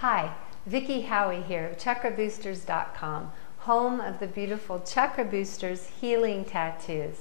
Hi, Vicki Howie here, chakraboosters.com, home of the beautiful Chakra Boosters healing tattoos.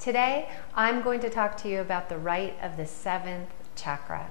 Today, I'm going to talk to you about the right of the seventh chakra.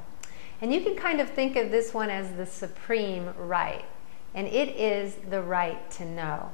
And you can kind of think of this one as the supreme right, and it is the right to know.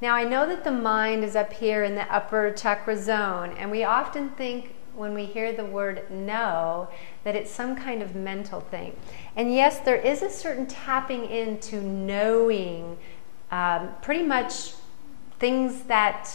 Now, I know that the mind is up here in the upper chakra zone, and we often think when we hear the word know that it's some kind of mental thing. And yes, there is a certain tapping into knowing um, pretty much things that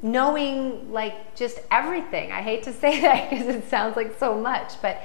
knowing like just everything. I hate to say that because it sounds like so much, but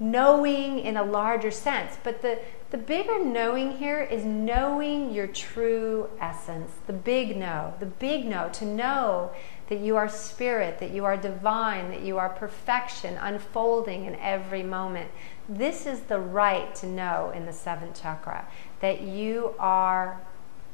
knowing in a larger sense. But the, the bigger knowing here is knowing your true essence, the big know, the big know, to know that you are spirit, that you are divine, that you are perfection unfolding in every moment. This is the right to know in the seventh chakra that you are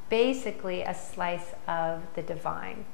basically a slice of the divine.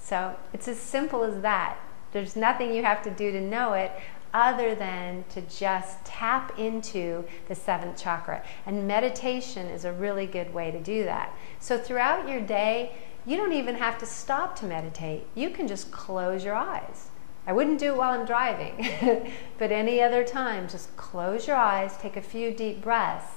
So it's as simple as that. There's nothing you have to do to know it other than to just tap into the seventh chakra. And meditation is a really good way to do that. So throughout your day, you don't even have to stop to meditate. You can just close your eyes. I wouldn't do it while I'm driving, but any other time, just close your eyes, take a few deep breaths,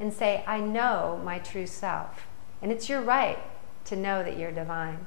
and say, I know my true self. And it's your right to know that you're divine.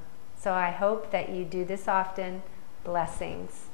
So I hope that you do this often. Blessings.